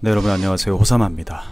네 여러분 안녕하세요 호사마입니다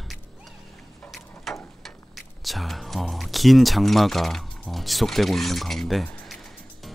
자, 어, 긴 장마가 어, 지속되고 있는 가운데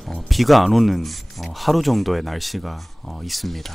어, 비가 안 오는 어, 하루 정도의 날씨가 어, 있습니다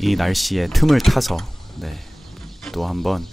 이 날씨에 틈을 타서 네, 또 한번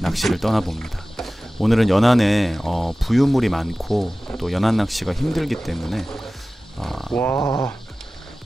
낚시를 떠나봅니다 오늘은 연안에 어, 부유물이 많고 또 연안 낚시가 힘들기 때문에 어, 와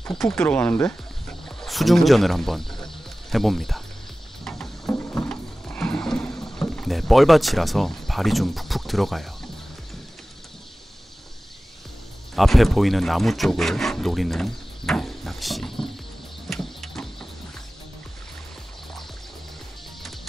푹푹 들어가는데? 수중전을 한번 해봅니다. 네, 뻘밭이라서 발이 좀 푹푹 들어가요. 앞에 보이는 나무 쪽을 노리는 네, 낚시.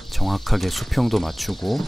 정확하게 수평도 맞추고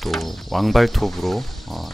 또 왕발톱으로 어,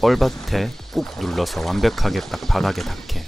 뻘밭에 꾹 눌러서 완벽하게 딱 바닥에 닿게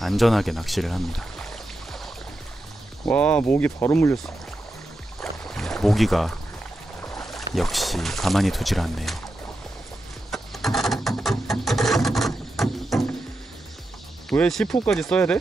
안전하게 낚시를 합니다. 와 목이 바로 물렸어 모기가 역시 가만히 두질 않네요. 왜 10호까지 써야 돼?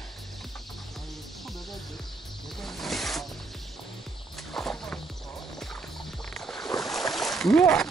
우와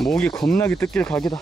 목이 겁나게 뜯길 각이다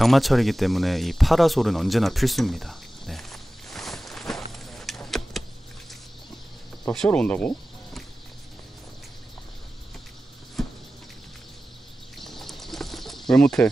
장마철이기 때문에 이 파라솔은 언제나 필수입니다. 네. 낚시하러 온다고? 왜 못해?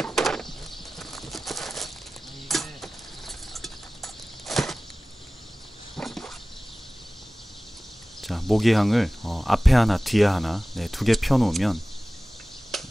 자, 모기향을 어, 앞에 하나, 뒤에 하나, 네, 두 개 펴놓으면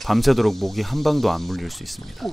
밤새도록 모기 한 방도 안 물릴 수 있습니다.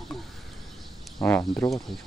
아안 들어가 더 이상.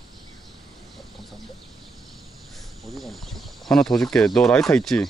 하나 더 줄게. 너 라이터 있지?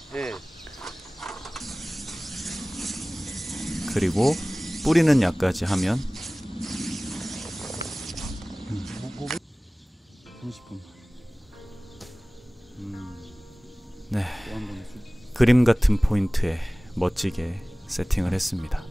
그리고 뿌리는 약까지 하면 30분. 네, 그림 같은 포인트에 멋지게 세팅을 했습니다.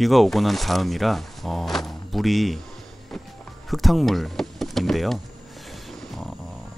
비가 오고 난 다음이라 어, 물이 흙탕물인데요. 어,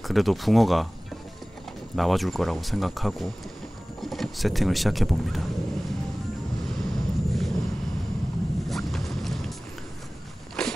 그래도 붕어가 나와줄 거라고 생각하고 세팅을 시작해 봅니다.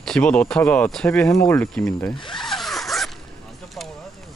집어 넣다가 채비 해먹을 느낌인데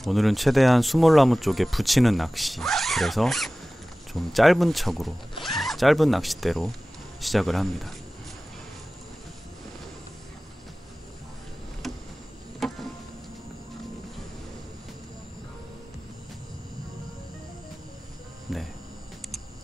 오늘은 최대한 수몰나무 쪽에 붙이는 낚시. 그래서 좀 짧은 척으로 짧은 낚싯대로 시작을 합니다. 네,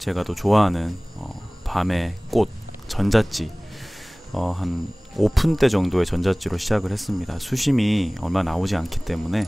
제가 또 좋아하는 어, 밤의 꽃 전자찌 어, 한 5푼 대 정도의 전자찌로 시작을 했습니다. 수심이 얼마 나오지 않기 때문에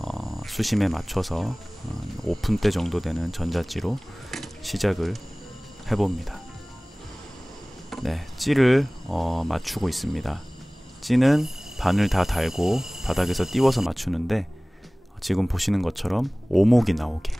어, 수심에 맞춰서 한 5푼 대 정도 되는 전자찌로 시작을 해봅니다. 네, 찌를 어, 맞추고 있습니다. 찌는 바늘 다 달고 바닥에서 띄워서 맞추는데 지금 보시는 것처럼 오목이 나오게.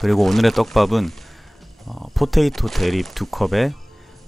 그리고 오늘의 떡밥은 어, 포테이토 대립 두 컵에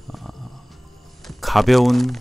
어, 가벼운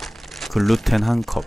글루텐 한 컵,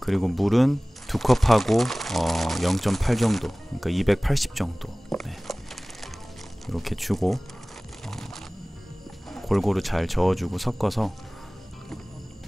그리고 물은 두 컵하고 어, 0.8 정도, 그러니까 280 정도. 네. 이렇게 주고 어, 골고루 잘 저어주고 섞어서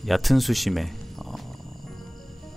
얕은 수심에 어,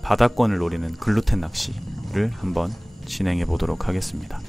바닥권을 노리는 글루텐 낚시를 한번 진행해 보도록 하겠습니다.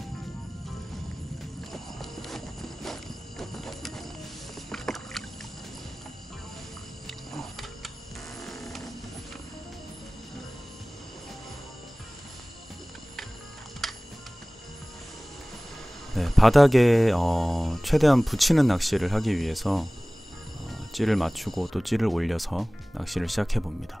네, 바닥에 어, 최대한 붙이는 낚시를 하기 위해서 어, 찌를 맞추고 또 찌를 올려서 낚시를 시작해 봅니다.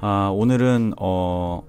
아, 오늘은 어,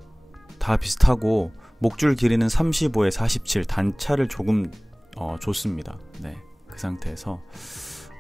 다 비슷하고 목줄 길이는 35에 47 단차를 조금 어, 줬습니다. 네, 그 상태에서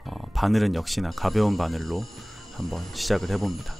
어, 바늘은 역시나 가벼운 바늘로 한번 시작을 해봅니다.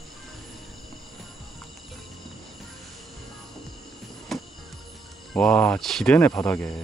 와 지대네 바닥에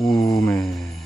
우메?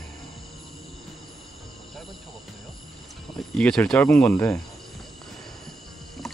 이게 제일 짧은 건데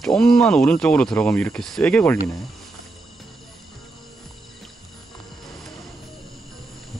좀만 오른쪽으로 들어가면 이렇게 세게 걸리네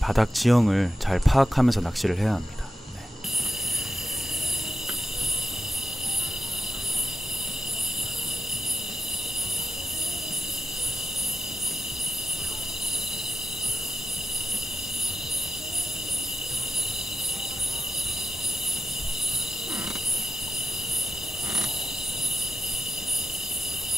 바닥 지형을 잘 파악하면서 낚시를 해야 합니다. 네.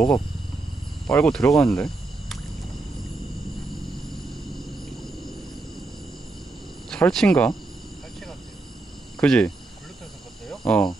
뭐가 빨고 들어가는데 살치인가? 살치 같아요. 그지? 글루텐 섞었어요? 어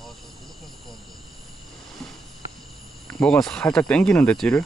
아, 저 글루텐 섞었는데. 뭐가 살짝 땡기는데 찌를?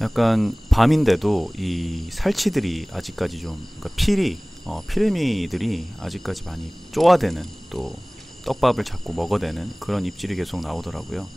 약간 밤인데도 이 살치들이 아직까지 좀 그러니까 필이 어, 피레미들이 아직까지 많이 쪼아대는 또 떡밥을 자꾸 먹어대는 그런 입질이 계속 나오더라고요.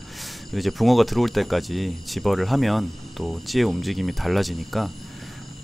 그래서 이제 붕어가 들어올 때까지 집어를 하면 또 찌의 움직임이 달라지니까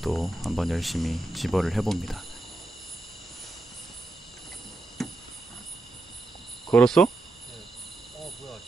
또 한번 열심히 집어를 해봅니다. 걸었어? 어, 뭐야, 씨.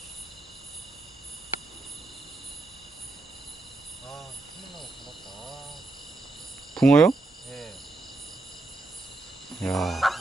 아, 수능나무 잡았다. 아, 붕어요? 네. 야.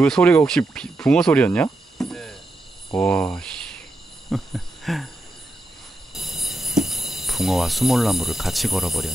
그 소리가 혹시 비- 붕어 소리였냐? 네. 와, 씨. 붕어와 수몰나무를 같이 걸어버렸네.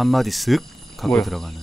한 마디 쓱 갖고 뭐야? 들어가는.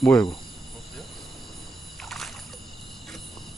뭐야, 이거?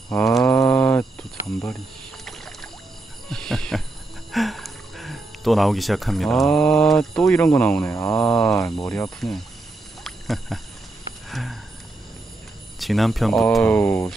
아, 또 잔발이. 씨. 또 나오기 시작합니다. 아, 또 이런 거 나오네. 아, 머리 아프네. 지난 편부터 아유.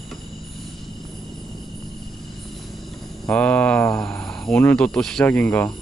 아, 오늘도 또 시작인가?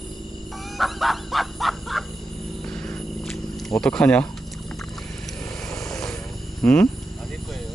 어떡하냐? 응? 아닐 거예요.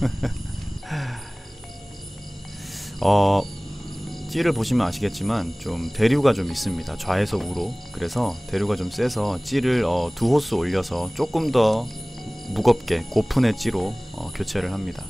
어, 찌를 보시면 아시겠지만 좀 대류가 좀 있습니다. 좌에서 우로. 그래서 대류가 좀 세서 찌를 어, 두 호수 올려서 조금 더 무겁게 고픈의 찌로 어, 교체를 합니다.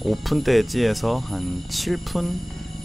5푼대의 찌에서 한 7푼,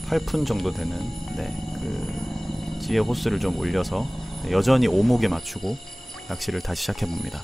8푼 정도 되는 네, 그 찌의 호수를 좀 올려서 여전히 오목에 맞추고 낚시를 다시 시작해 봅니다.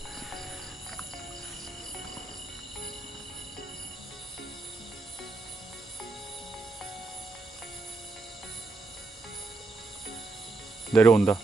내려온다.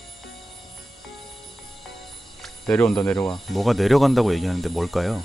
내려온다, 내려와. 뭐가 내려간다고 얘기하는데 뭘까요?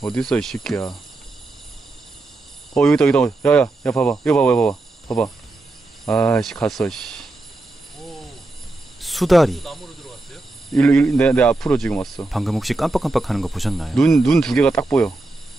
어딨어, 이 새끼야. 어, 여기 있다, 여기 있다. 야, 야, 야, 봐봐. 이거 봐봐, 봐봐. 봐봐. 아씨, 갔어, 씨. 오, 수다리. 일로, 일, 내, 내 앞으로 지금 왔어. 방금 혹시 깜빡깜빡 하는 거 보셨나요? 눈, 눈 두 개가 딱 보여.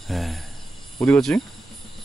네. 어디 갔지?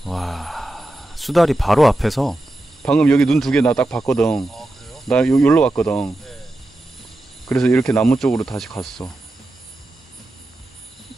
와, 수달이 바로 앞에서 방금 여기 눈 두 개 나 딱 봤거든. 아, 그래요? 나 요, 여기로 왔거든. 네. 그래서 이렇게 나무 쪽으로 다시 갔어.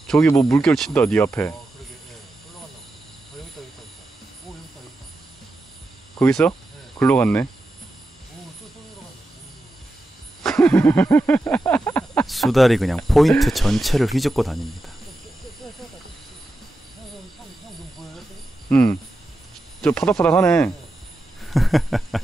저기 뭐 물결 친다, 네 앞에. 아, 그러게. 네. 올라 갔나 보다. 어, 여기 있다, 여기 있다, 여기 있다. 오, 여기 있다, 여기 있다. 거기 있어? 네. 글로 갔네. 오, 또, 또 들어갔네. 수달이 그냥 포인트 전체를 휘젓고 다닙니다. 응. 저 파닥파닥 하네.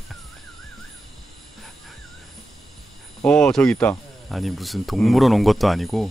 어, 저기 있다. 아니 무슨 동물원 온 것도 아니고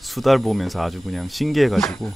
수달 보면서 아주 그냥 신기해가지고.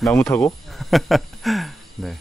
나무 타고? 네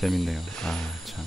재밌네요. 아 참.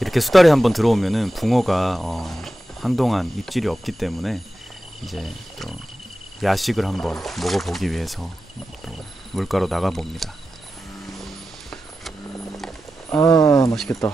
이렇게 수달이 한번 들어오면은 붕어가 어, 한동안 입질이 없기 때문에 이제 또 야식을 한번 먹어보기 위해서 또 물가로 나가 봅니다. 아 맛있겠다.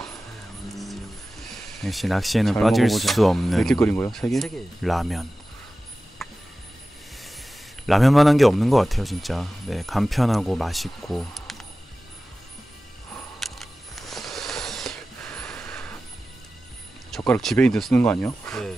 역시 낚시에는 잘 빠질 먹어보자. 수 없는 몇개 끓인 개? 세 개. 라면. 라면만한 게 없는 것 같아요, 진짜. 네, 간편하고 맛있고. 젓가락 집에 있는 데 쓰는 거 아니야? 네.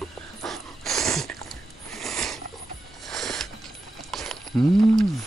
음.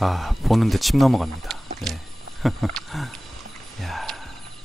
아, 보는데 침 넘어갑니다. 네.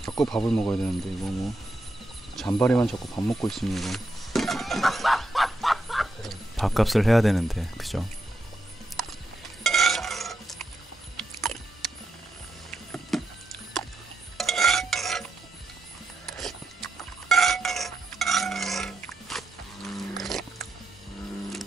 자꾸 밥을 먹어야 되는데 이거 뭐 잔바리만 자꾸 밥 먹고 이거. 밥값을 해야 되는데, 그죠?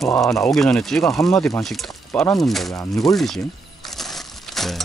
와 나오기 전에 찌가 한 마디 반씩 빨았는데 왜 안 걸리지? 네.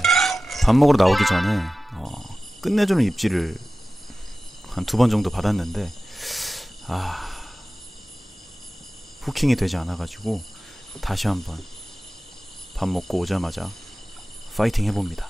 밥 먹으러 나오기 전에, 어, 끝내주는 입질을 한 두 번 정도 받았는데, 아, 후킹이 되지 않아가지고, 다시 한번 밥 먹고 오자마자 파이팅 해봅니다.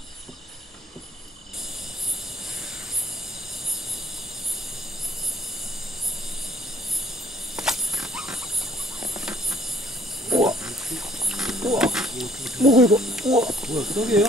뭐가 이거? 우와. 뭐야, 끄덕이에요?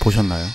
보셨나요?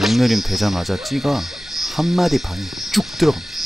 목내림 되자마자 찌가 한 마디 반이 쭉 들어갑니다.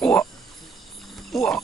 우와. 우와.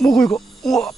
뭐가 이거? 우와.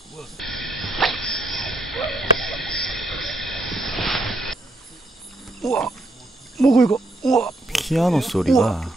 우와. 뭐가 이거? 우와. 피아노 소리가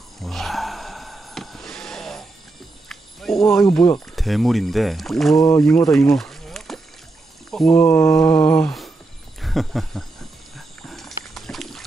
우와 이거 뭐야? 대물인데 우와 잉어다 잉어. 우와.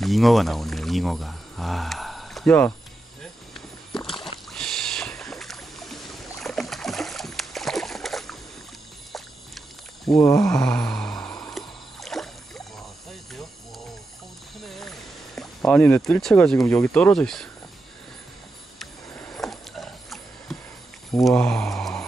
잉어가 나오네요. 잉어가. 아, 야. 우와. 와, 사이즈 돼요? 와, 어우, 크네. 아니 내 뜰채가 지금 여기 떨어져 있어. 우와.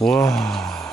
와.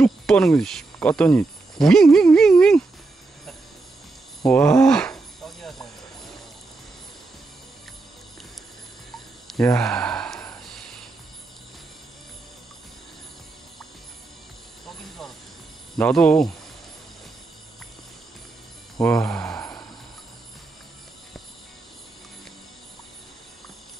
쭉 빠는 거지. 씨. 깠더니 윙윙윙윙. 와. 야. 나도. 와.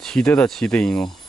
지대다 지대 잉어.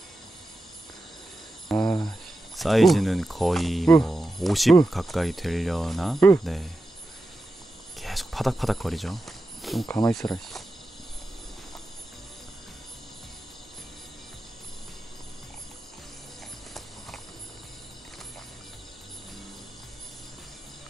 아, 사이즈는 거의 으. 뭐50 으. 가까이 되려나? 으. 네. 계속 파닥파닥 거리죠. 좀 가만히 있어라. 씨.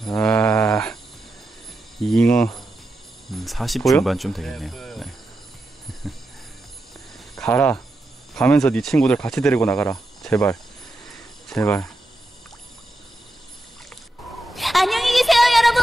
아, 잉어 음, 40 보여? 중반쯤 되겠네요. 보여요. 네. 가라. 가면서 네 친구들 같이 데리고 나가라. 제발, 제발. 안녕히 계세요, 여러분.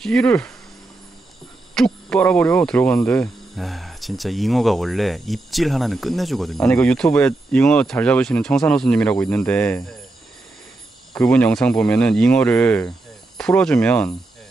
찌를 쭉 빨아버려 들어가는데. 아, 진짜 잉어가 원래 입질 하나는 끝내주거든요. 아니 그 유튜브에 잉어 잘 잡으시는 청산호수님이라고 있는데 네. 그분 영상 보면은 잉어를 네. 풀어주면 네.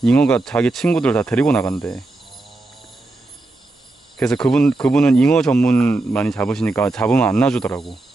잉어가 자기 친구들 다 데리고 나간대. 그래서 그분 그분은 잉어 전문 많이 잡으시니까 잡으면 안 놔주더라고.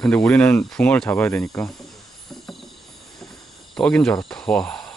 근데 우리는 붕어를 잡아야 되니까 떡인 줄 알았다. 와.